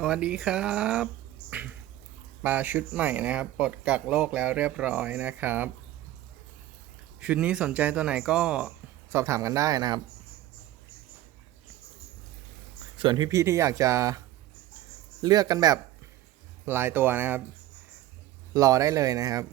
สวัสดีครับ ปลาชุดใหม่นะครับ ปลดกักโลกแล้วเรียบร้อยนะครับ ชุดนี้สนใจตัวไหนก็สอบถามกันได้นะครับ ส่วนพี่ๆที่อยากจะเลือกกันแบบลายตัวนะครับ รอได้เลยนะครับ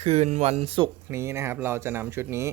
คืนวันศุกร์นี้นะครับ เราจะนำชุดนี้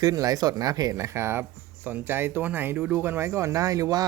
ขึ้นไลฟ์สดหน้าเพจนะครับ สนใจตัวไหนดูดูๆกันไว้ก่อนได้หรือว่า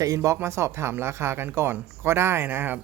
จะอินบ็อกมาสอบถามราคากันก่อนก็ได้นะครับ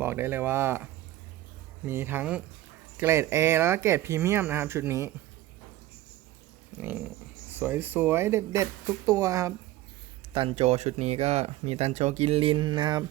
บอกได้เลยว่า มีทั้งเกรด A แล้วก็เกรดพรีเมียมนะครับ ชุดนี้นี่สวยๆ เด็ดๆ ทุกตัวครับ ตันโจชุดนี้ก็มีตันโจกินลินนะครับ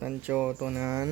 ตันโจตัวนั้น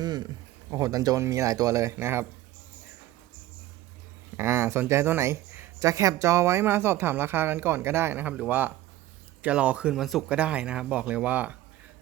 โอ้โห ตันโจมีหลายตัวเลยนะครับอ่าสนใจตัวไหน จะแคปจอไว้มาสอบถามราคากันก่อนก็ได้นะครับ หรือว่า จะรอคืนวันศุกร์ก็ได้นะครับ บอกเลยว่า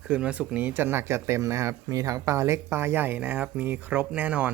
คืนวันศุกร์นี้จะหนักจะเต็มนะครับ มีทั้งปลาเล็กปลาใหญ่นะครับ มีครบแน่นอน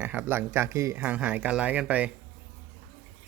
นะครับ หลังจากที่ห่างหายการไลฟ์กันไป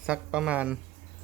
สักประมาณ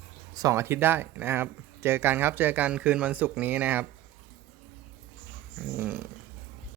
2 อาทิตย์ได้นะครับ เจอกันครับ เจอกันคืนวันศุกร์นี้นะครับ